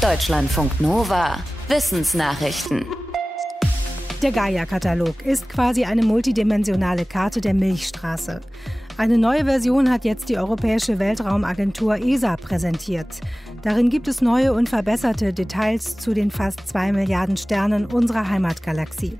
Deutschlandfunk Nova. Wissensnachrichten. Der Gaia-Katalog ist quasi eine multidimensionale Karte der Milchstraße. Eine neue Version hat jetzt die Europäische Weltraumagentur ESA präsentiert. Darin gibt es neue und verbesserte Details zu den fast zwei Milliarden Sternen unserer Heimatgalaxie.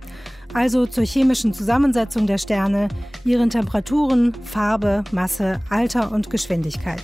Also zur chemischen Zusammensetzung der Sterne, ihren Temperaturen, Farbe, Masse, Alter und Geschwindigkeit.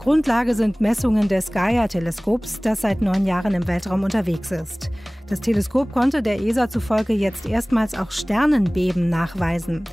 Grundlage sind Messungen des Gaia-Teleskops, das seit neun Jahren im Weltraum unterwegs ist. Das Teleskop konnte der ESA zufolge jetzt erstmals auch Sternenbeben nachweisen.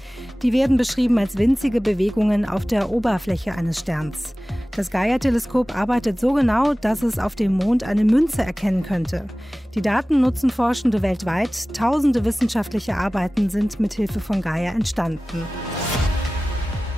Die werden beschrieben als winzige Bewegungen auf der Oberfläche eines Sterns. Das Gaia-Teleskop arbeitet so genau, dass es auf dem Mond eine Münze erkennen könnte. Die Daten nutzen Forschende weltweit. Tausende wissenschaftliche Arbeiten sind mit Hilfe von Gaia entstanden.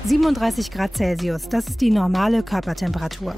37 Grad Celsius, das ist die normale Körpertemperatur.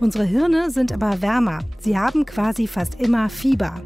Unsere Hirne sind aber wärmer. Sie haben quasi fast immer Fieber.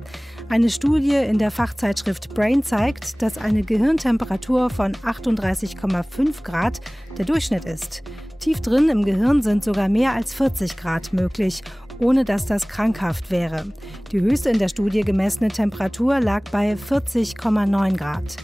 Eine Studie in der Fachzeitschrift Brain zeigt, dass eine Gehirntemperatur von 38,5 Grad der Durchschnitt ist. Tief drin im Gehirn sind sogar mehr als 40 Grad möglich, ohne dass das krankhaft wäre. Die höchste in der Studie gemessene Temperatur lag bei 40,9 Grad.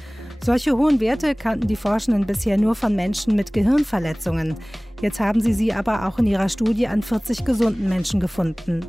Solche hohen Werte kannten die Forschenden bisher nur von Menschen mit Gehirnverletzungen. Jetzt haben sie sie aber auch in ihrer Studie an 40 gesunden Menschen gefunden.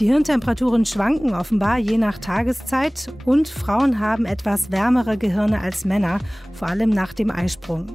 Die Hirntemperaturen schwanken offenbar je nach Tageszeit und Frauen haben etwas wärmere Gehirne als Männer, vor allem nach dem Eisprung.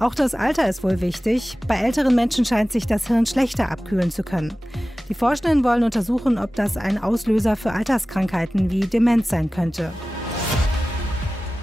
Auch das Alter ist wohl wichtig. Bei älteren Menschen scheint sich das Hirn schlechter abkühlen zu können. Die Forschenden wollen untersuchen, ob das ein Auslöser für Alterskrankheiten wie Demenz sein könnte.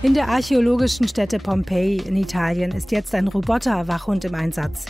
In der archäologischen Stätte Pompeji in Italien ist jetzt ein Roboter-Wachhund im Einsatz.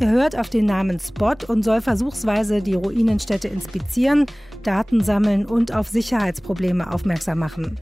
Er hört auf den Namen Spot und soll versuchsweise die Ruinenstätte inspizieren, Daten sammeln und auf Sicherheitsprobleme aufmerksam machen.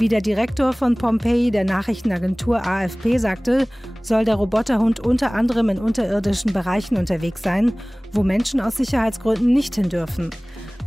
Wie der Direktor von Pompeji der Nachrichtenagentur AFP sagte, soll der Roboterhund unter anderem in unterirdischen Bereichen unterwegs sein, wo Menschen aus Sicherheitsgründen nicht hin dürfen.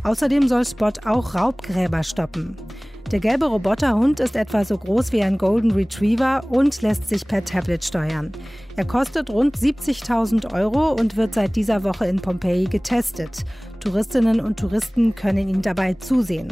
Außerdem soll Spot auch Raubgräber stoppen. Der gelbe Roboterhund ist etwa so groß wie ein Golden Retriever und lässt sich per Tablet steuern. Er kostet rund 70.000 Euro und wird seit dieser Woche in Pompeji getestet. Touristinnen und Touristen können ihn dabei zusehen.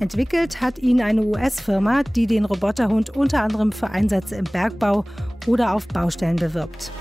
Entwickelt hat ihn eine US-Firma, die den Roboterhund unter anderem für Einsätze im Bergbau oder auf Baustellen bewirbt.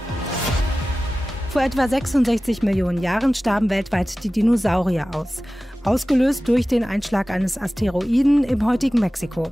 Vor etwa 66 Millionen Jahren starben weltweit die Dinosaurier aus ausgelöst durch den Einschlag eines Asteroiden im heutigen Mexiko.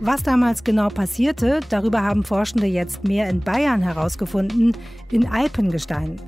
Was damals genau passierte, darüber haben Forschende jetzt mehr in Bayern herausgefunden, in Alpengestein.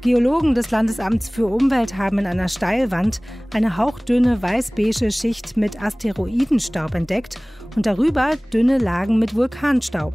Geologen des Landesamts für Umwelt haben in einer Steilwand eine hauchdünne weiß-beige Schicht mit Asteroidenstaub entdeckt und darüber dünne Lagen mit Vulkanstaub.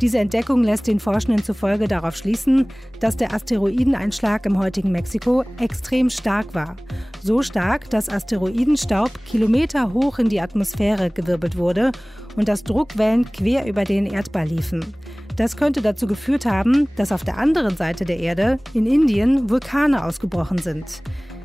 Diese Entdeckung lässt den Forschenden zufolge darauf schließen, dass der Asteroideneinschlag im heutigen Mexiko extrem stark war. So stark, dass Asteroidenstaub Kilometer hoch in die Atmosphäre gewirbelt wurde und dass Druckwellen quer über den Erdball liefen. Das könnte dazu geführt haben, dass auf der anderen Seite der Erde, in Indien, Vulkane ausgebrochen sind.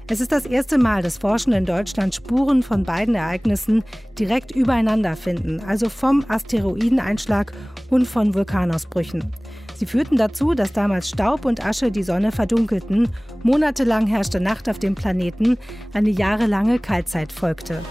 Es ist das erste Mal, dass Forschende in Deutschland Spuren von beiden Ereignissen direkt übereinander finden, also vom Asteroideneinschlag und von Vulkanausbrüchen. Sie führten dazu, dass damals Staub und Asche die Sonne verdunkelten. Monatelang herrschte Nacht auf dem Planeten, eine jahrelange Kaltzeit folgte.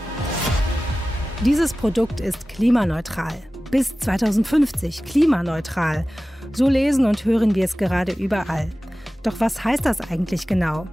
Dieses Produkt ist klimaneutral. Bis 2050 klimaneutral. So lesen und hören wir es gerade überall. Doch was heißt das eigentlich genau?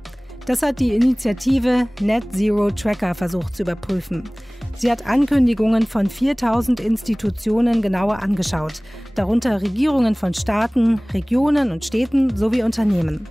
Das hat die Initiative Net Zero Tracker versucht zu überprüfen. Sie hat Ankündigungen von 4000 Institutionen genauer angeschaut, darunter Regierungen von Staaten, Regionen und Städten sowie Unternehmen.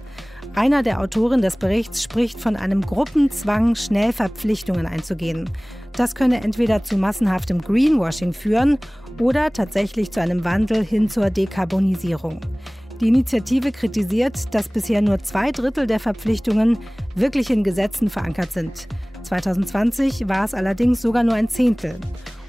Einer der Autoren des Berichts spricht von einem Gruppenzwang, schnell Verpflichtungen einzugehen. Das könne entweder zu massenhaftem Greenwashing führen oder tatsächlich zu einem Wandel hin zur Dekarbonisierung. Die Initiative kritisiert, dass bisher nur zwei Drittel der Verpflichtungen wirklich in Gesetzen verankert sind. 2020 war es allerdings sogar nur ein Zehntel.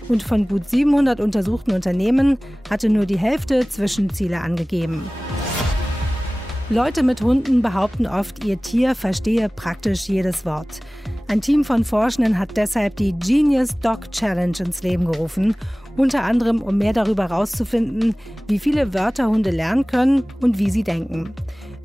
Und von gut 700 untersuchten Unternehmen hatte nur die Hälfte Zwischenziele angegeben. Leute mit Hunden behaupten oft, ihr Tier verstehe praktisch jedes Wort. Ein Team von Forschenden hat deshalb die Genius Dog Challenge ins Leben gerufen unter anderem um mehr darüber herauszufinden, wie viele Wörter Hunde lernen können und wie sie denken.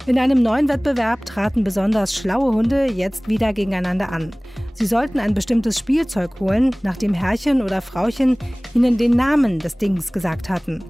In einem neuen Wettbewerb traten besonders schlaue Hunde jetzt wieder gegeneinander an. Sie sollten ein bestimmtes Spielzeug holen, nachdem Herrchen oder Frauchen ihnen den Namen des Dings gesagt hatten.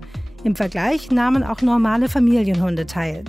Im Vergleich nahmen auch normale Familienhunde teil.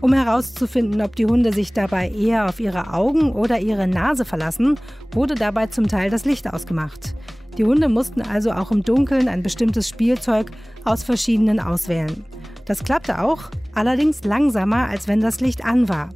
Um herauszufinden, ob die Hunde sich dabei eher auf ihre Augen oder ihre Nase verlassen, wurde dabei zum Teil das Licht ausgemacht. Die Hunde mussten also auch im Dunkeln ein bestimmtes Spielzeug aus verschiedenen auswählen. Das klappte auch, allerdings langsamer, als wenn das Licht an war.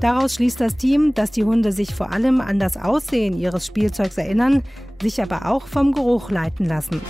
Daraus schließt das Team, dass die Hunde sich vor allem an das Aussehen ihres Spielzeugs erinnern, sich aber auch vom Geruch leiten lassen.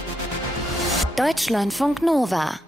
Deutschlandfunk Nova